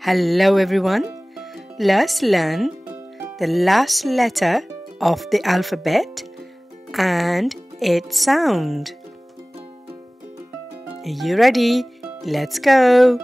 Hello, everyone. Let's learn the last letter of the alphabet and its sound. Are you ready? Let's go.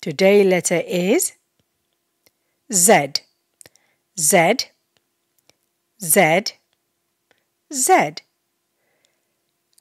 Today letter is Z. Z. Z. Z.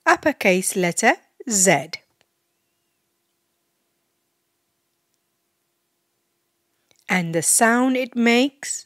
Uppercase letter Z. And the sound it makes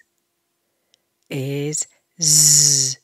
is Z.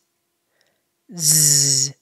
Z.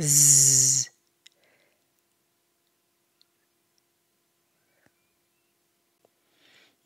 Z.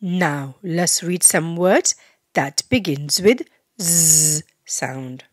Now let's read some words that begins with Z sound.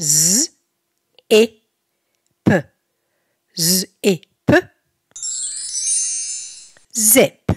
Z, E, P. Z, E, P. Zip.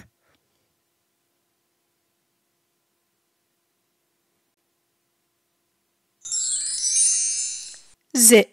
Zip.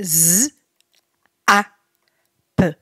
Z, A, P.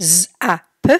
Z, A, P.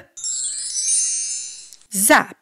Zap.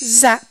Zap.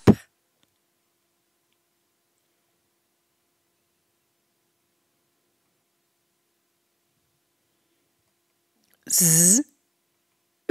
Z,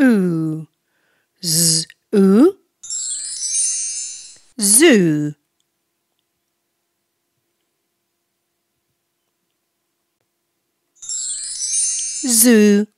oo, z, oo, zoo. Zoo.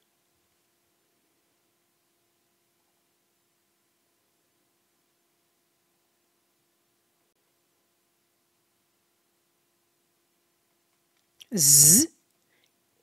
Z,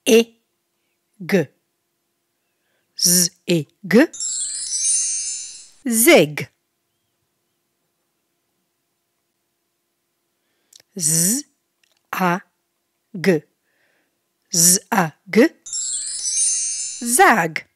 E, G. Z, E, G. Zig. Z, A, G. Z, A, G. Zag.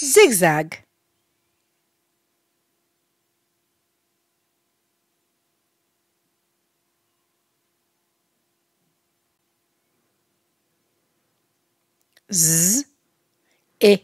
Zigzag. Z, E,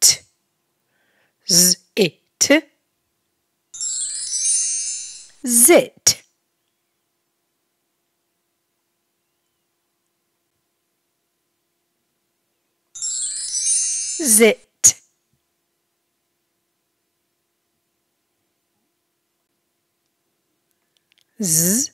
T. Z, E, T. Zit. Zit. Z,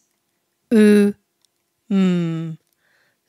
U, M.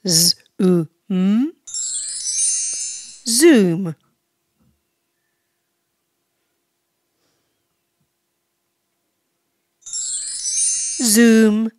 Z, U, M. Zoom. Zoom.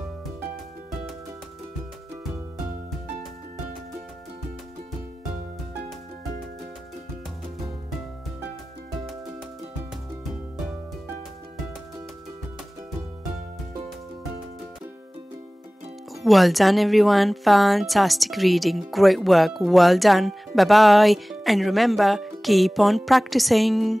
Well done, everyone. Fantastic reading. Great work. Well done. Bye bye. And remember, keep on practicing.